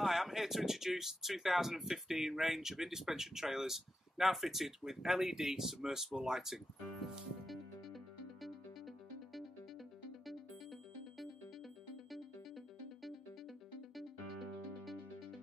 Hi, I'm here to introduce the 2015 range of Indespension trailers now fitted with LED submersible lighting.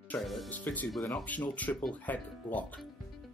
trailer is fitted with an optional triple head lock.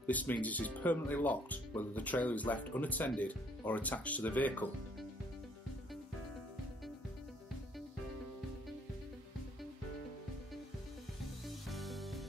This means it is permanently locked whether the trailer is left unattended or attached to the vehicle.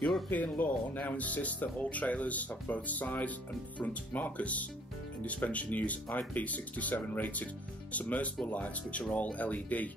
European law now insists that all trailers have both side and front markers. Indespension use IP67 rated submersible lights which are all LED.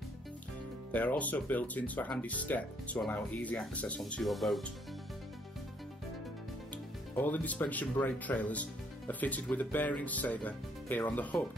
They are also built into a handy step to allow easy access onto your boat. All the Indespension brake trailers are fitted with a bearing saver here on the hub.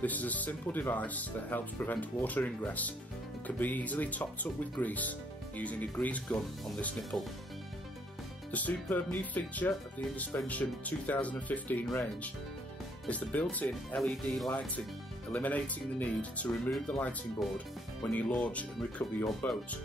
This is a simple device that helps prevent water ingress and can be easily topped up with grease using a grease gun on this nipple. The superb new feature of the Indespension 2015 range is the built-in LED lighting, eliminating the need to remove the lighting board when you launch and recover your boat.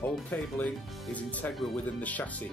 All cabling is integral within the chassis.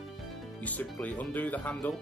You simply undo the handle,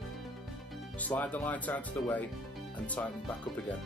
slide the light out of the way and tighten back up again.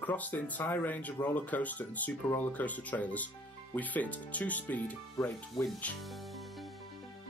Across the entire range of roller coaster and super roller coaster trailers, we fit a two-speed braked winch.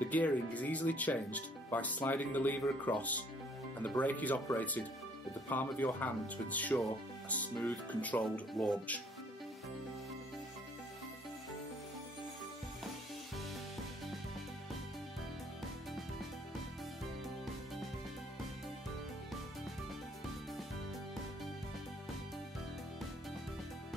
The gearing is easily changed by sliding the lever across and the brake is operated with the palm of your hand to ensure a smooth controlled launch.